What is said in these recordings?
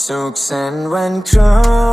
สุขสันต์วันคร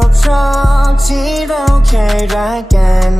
บรอบที่เราเคยรักกัน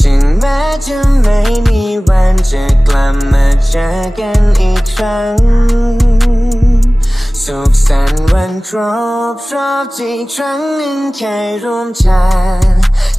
ถึงแม้จะไม่มีวันจะกลับมาเจอกันอีกครั้ง สุขสันต์วันครบรอบที่ครั้งหนึ่งเคยร่วมทาง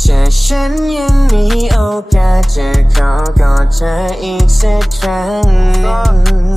จะฉันยังมีโอกาสจะขอกอดเธออีกสักครั้ง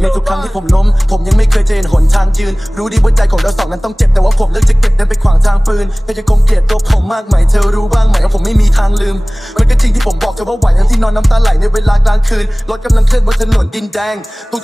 ในทุกครั้งที่ผมล้ม ผมยังไม่เคยจะเห็นหนทางยืน รู้ดีว่าใจของเราสองนั้นต้องเจ็บแต่ว่าผมเลือกจะเก็บเดินไปขวางทางปืนเธอจะคงเกลียดตัวผมมากไหมเธอรู้บ้างไหมว่าผมไม่มีทางลืม มันก็จริงที่ผมบอกเธอว่าไหวทั้งที่นอนน้ำตาไหลในเวลากลางคืนรถกำลังเคลื่อนบนถนนดินแดง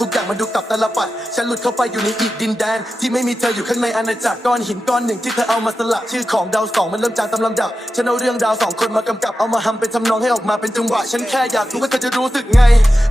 ทุกๆอย่างมันดูกลับตาลปัดฉันหลุดเข้าไปอยู่ในอีกดินแดน ที่ไม่มีเธออยู่ข้างในอาณาจักรก้อนหินก้อนหนึ่งที่เธอเอามาสลักชื่อของดาวสองมันเริ่มจางตามลำดับฉันเอาเรื่องดาวสองคนมากำกับเอามาทำเป็นทำนองให้ออกมาเป็นจังหวะฉันแค่อยากรู้ว่าเธอจะรู้สึกไง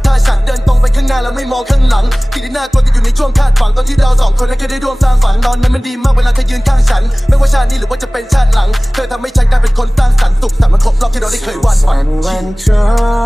ถ้าฉันเดินตรงไปข้างหน้าแล้วไม่มองข้างหลังสิ่งที่น่ากลัวจะอยู่ในช่วงคาดฝังตอนที่เราสองคนนั้นเคยได้ร่วมสร้างฝันตอนนั้นมันดีมากเวลาเธอยืนข้างฉัน ไม่ว่าชาตินี้หรือว่าจะเป็นชาติหลัง เธอทำให้ฉันกลายเป็นคนสร้างสรรค์สุขสันต์มันครบรอบที่เราได้เคยวาดฝันวันคร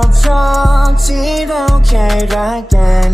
บรอบที่เราเคยรักกัน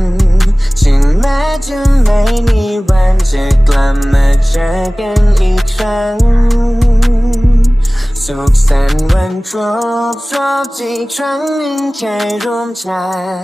ถึงแม้จะไม่มีวันจะกลับมาเจอกันอีกครั้ง สุขสันต์วันครบรอบที่ครั้งหนึ่งเคยร่วมทาง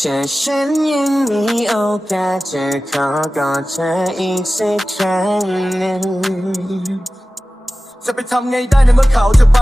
จะฉันยังมีโอกาสจะขอกอดเธออีกสักครั้งหนึ่ง จะไปทำไงได้ในเมื่อเขาจะไป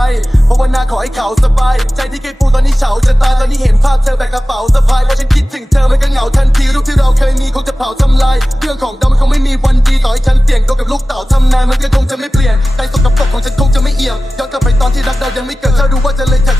เพราะว่าหน้าขอให้เขาสบาย ใจที่เคยปูตอนนี้เฉาจะตายตอนนี้เห็นภาพเธอแบกกระเป๋าสะพายพอฉันคิดถึงเธอมันก็เหงาทันทีรูปที่เราเคยมีคงจะเผาทำลายเรื่องของเรามันคงไม่มีวันดีต่อให้ฉันเสี่ยงตัวกับลูกเต่าทำนายมันก็คงจะไม่เปลี่ยนใจสกปรกของฉันคงจะไม่เอี่ยมย้อนกลับไปตอนที่รักเรายังไม่เกิดเธอรู้ว่าจะเลยเถิดฉันก็คงจะ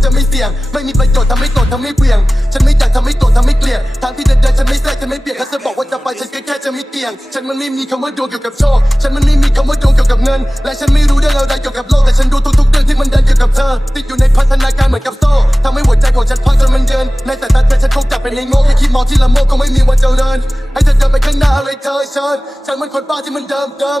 ไม่เสี่ยง ไม่มีประโยชน์ทำให้โกรธทำให้เบี่ยง ฉันไม่อยากทำให้โกรธทำให้เกลียดทางที่จะเดินฉันไม่แทรกฉันไม่เบียดถ้าจะบอกว่าจะไปฉันก็แค่จะไม่เกี่ยง ฉันมันไม่มีคำว่าดวงเกี่ยวกับโชค ฉันมันไม่มีคำว่าดวงเกี่ยวกับเงิน และฉันไม่รู้เรื่องอะไรเกี่ยวกับโลกแต่ฉันรู้ทุกๆเรื่องที่มันเดินเกี่ยวกับเธอ ติดอยู่ในพัฒนาการเหมือนกับโซ่ทำให้หัวใจของฉันพังจนมันเยินในสายตาเธอฉันคงจับเป็นในโง่แค่คิดมองที่ละโมบคงไม่มีวันเจริญให้เธอเดินไปข้างหน้าอะไรเธอเชิญฉันมันคนบ้าที่มันเดิมเดิม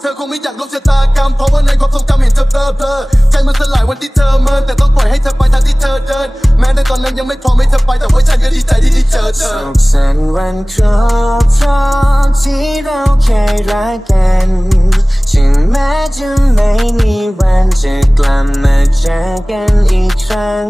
เธอคงไม่อยากร่วมชะตากรรมเพราะว่าในความทรงจำเห็นเธอเบลอเบลอใจมันสลายวันที่เธอเมินแต่ต้องปล่อยให้เธอไปทางที่เธอเดิน แม้ในตอนนั้นยังไม่พร้อมให้เธอไป แต่ว่าฉันก็ดีใจที่ได้เจอเธอสุขสันต์วันครบรอบที่เราเคยรักกันถึงแม้จะไม่มีวันจะกลับมาเจอกันอีกครั้ง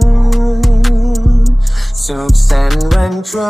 สุขสันต์วันคร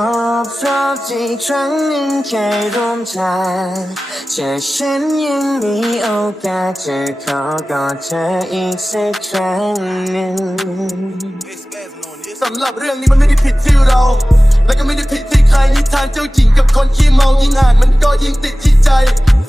บรอบที่ครั้งหนึ่งเคยร่วมทางจะฉันยังมีโอกาสจะขอกอดเธออีกสักครั้งหนึ่ง สำหรับเรื่องนี้มันไม่ได้ผิดที่เรา และก็ไม่ได้ผิดที่ใครนิทานเจ้าหญิงกับคนขี้เมายิ่งอ่านมันก็ยิ่งติดที่ใจ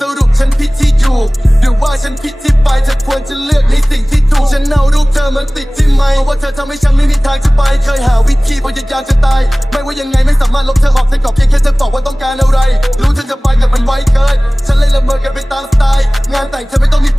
สรุปฉันผิดที่อยู่ หรือว่าฉันผิดที่ไปเธอควรจะเลือกในสิ่งที่ถูกฉันเอารูปเธอมันติดที่ไม่เพราะว่าเธอทำให้ฉันไม่มีทางจะไป เคยหาวิธีพยายามจะตาย ไม่ว่ายังไงไม่สามารถลบเธอออกฉันก็เพียงแค่เธอบอกว่าต้องการอะไร รู้ฉันจะไปแต่มันไวเกิน ฉันเลยละเมอกันไปตามสไตล์งานแต่งเธอไม่ต้องมี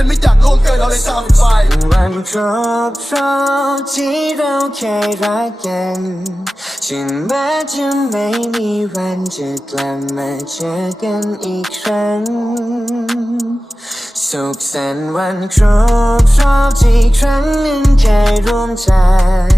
ฉันไม่อยากล่วงเกินเอาเลยตามไปวันครบรอบที่เราเคยรักกันถึงแม้จะไม่มีวันจะกลับมาเจอกันอีกครั้ง สุขสันต์วันครบรอบที่ครั้งหนึ่งเคยร่วมทาง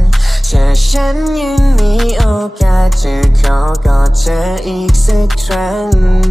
จะฉันยังมีโอกาสจะขอกอดเธออีกสักครั้ง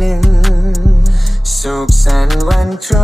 สุขสันวันคร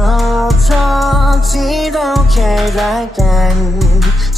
บรอบที่เราเคยรักกัน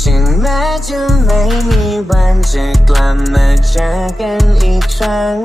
ถึงแม้จะไม่มีวันจะกลับมาเจอกันอีกครั้ง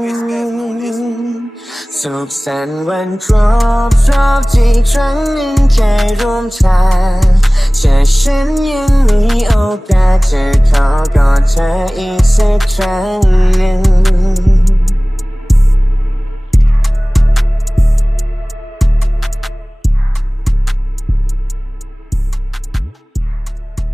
สุขสันต์วันครบรอบที่ครั้งหนึ่งเคยร่วมทางจะฉันยังมีโอกาสจะขอกอดเธออีกสักครั้งหนึ่ง